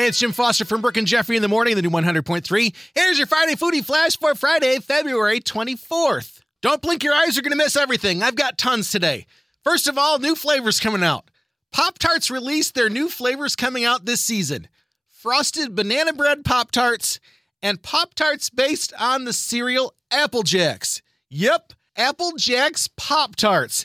Hey, it's Jim Foster from Brooke and Jeffrey in the morning, the new 100.3. Here's your Friday Foodie Flash for Friday, February 24th. Don't blink your eyes, you're going to miss everything. I've got tons today. First of all, new flavors coming out. Pop Tarts released their new flavors coming out this season frosted banana bread Pop Tarts and Pop Tarts based on the cereal Apple Jacks. Yep, Apple Jacks Pop Tarts.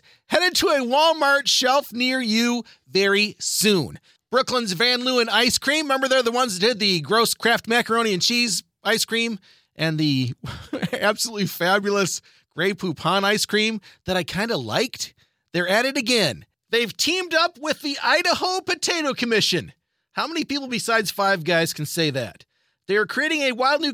Headed to a Walmart shelf near you very soon. Brooklyn's Van Leeuwen ice cream. Remember, they're the ones that did the gross Kraft macaroni and cheese ice cream and the absolutely fabulous Grey Poupon ice cream that I kind of liked. They're at it again. They've teamed up with the Idaho Potato Commission. How many people besides Five Guys can say that? They are creating a wild new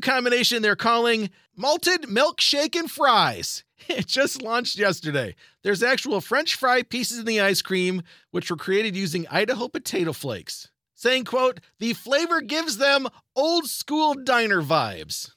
combination they're calling malted milkshake and fries. It just launched yesterday. There's actual French fry pieces in the ice cream, which were created using Idaho potato flakes. Saying, quote, the flavor gives them old school diner vibes.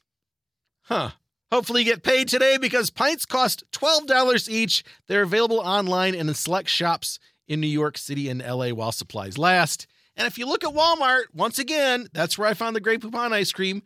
Huh. Hopefully you get paid today because pints cost $12 each. They're available online and in select shops in New York City and LA while supplies last. And if you look at Walmart, once again, that's where I found the Grey Poupon ice cream.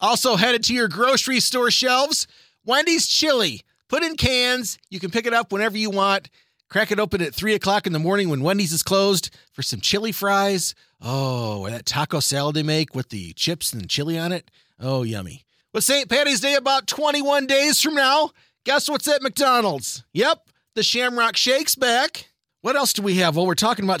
Also headed to your grocery store shelves, Wendy's chili. Put in cans. You can pick it up whenever you want. Crack it open at 3 o'clock in the morning when Wendy's is closed for some chili fries. Oh, or that taco salad they make with the chips and chili on it. Oh, yummy. With St. Patty's Day about 21 days from now, guess what's at McDonald's? Yep, the Shamrock Shake's back. What else do we have? Well, we're talking about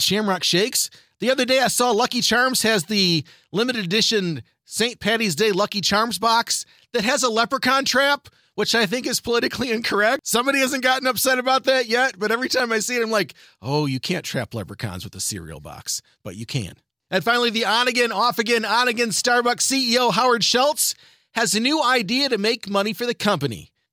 Shamrock Shakes. The other day I saw Lucky Charms has the limited edition St. Patty's Day Lucky Charms box that has a leprechaun trap, which I think is politically incorrect. Somebody hasn't gotten upset about that yet, but every time I see it, I'm like, oh, you can't trap leprechauns with a cereal box, but you can. And finally, the on again, off again, on again Starbucks CEO Howard Schultz has a new idea to make money for the company.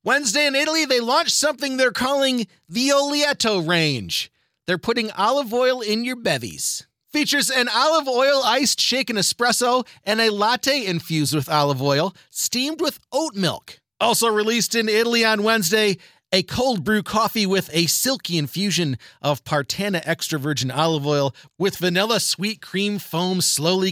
Wednesday in Italy, they launched something they're calling the Oleato range. They're putting olive oil in your bevies. Features an olive oil iced shaken espresso and a latte infused with olive oil, steamed with oat milk. Also released in Italy on Wednesday, a cold brew coffee with a silky infusion of Partanna extra virgin olive oil with vanilla sweet cream foam slowly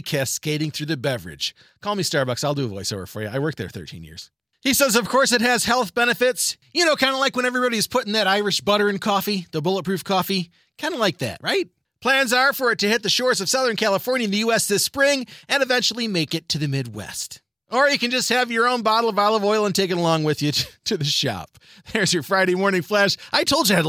cascading through the beverage. Call me Starbucks, I'll do a voiceover for you. I worked there 13 years. He says, of course, it has health benefits. You know, kind of like when everybody's putting that Irish butter in coffee, the bulletproof coffee. Kind of like that, right? Plans are for it to hit the shores of Southern California in the U.S. this spring and eventually make it to the Midwest. Or you can just have your own bottle of olive oil and take it along with you to the shop. There's your Friday morning flash. I told you I had a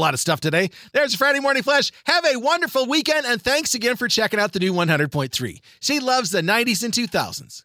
lot of stuff today. There's your Friday morning flash. Have a wonderful weekend and thanks again for checking out the new 100.3. She loves the 90s and 2000s.